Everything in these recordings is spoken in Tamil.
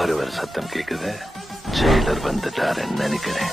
பாருவர் சத்தம் கேக்குது. ஜெயிலர் வந்துட்டாருன்னு நினைக்கிறேன்.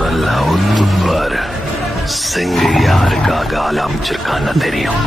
நல்லா ஒத்துப்பாரு. சிங்க யாருக்காக ஆலாமிச்சிருக்கான்னு தெரியும்.